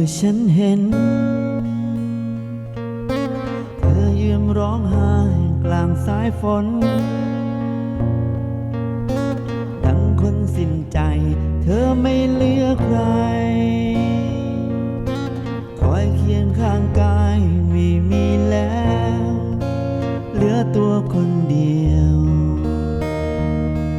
่อฉันเห็น เธอยืนร้องไห้กลางสายฝน ดังคนสิ้นใจ เธอไม่เหลือใคร คอยเคียงข้างกายไม่มีแล้ว เหลือตัวคนเดียว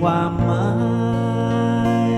ความหมาย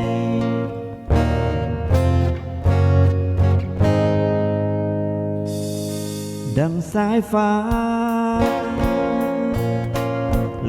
ดังสายฟ้า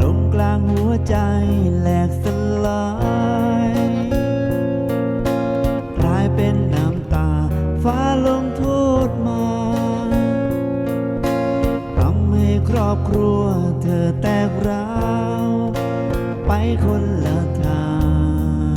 ลงกลางหัวใจแหลกสลายกลายเป็นน้ำตา ฟ้าลงโทษมาทำให้ครอบครัวเธอแตกร้าว คนละทาง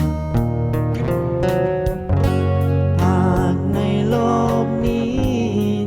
หากในโลกนี้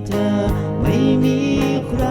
เธอไม่มีใคร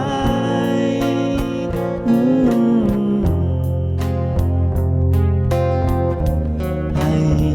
ให้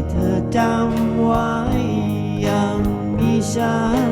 เธอจำไว้ยังมีฉัน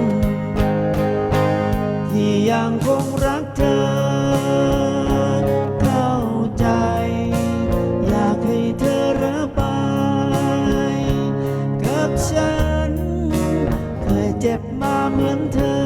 เจ็บมาเหมือนเธอ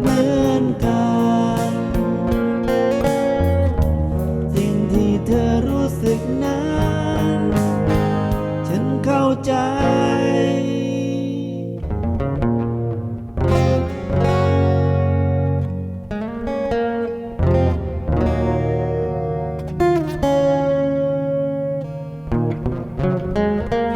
เหมือนกัน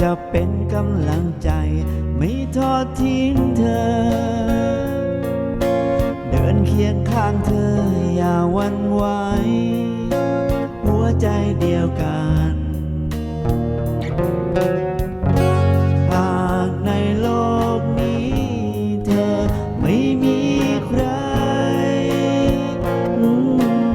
จะเป็นกำลังใจ ไม่ทอดทิ้งเธอ เดินเคียงข้างเธออย่าวันไหวหัวใจเดียวกัน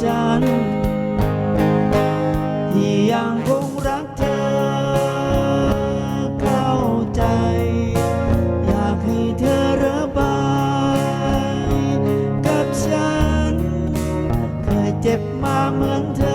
ฉัน ที่ยังคงรักเธอ เข้าใจ อยากให้เธอระบายกับฉัน เคยเจ็บมาเหมือนเธอ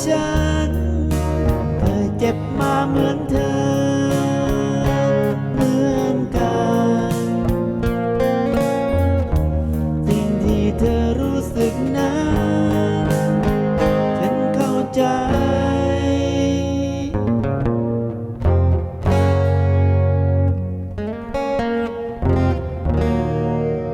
Вся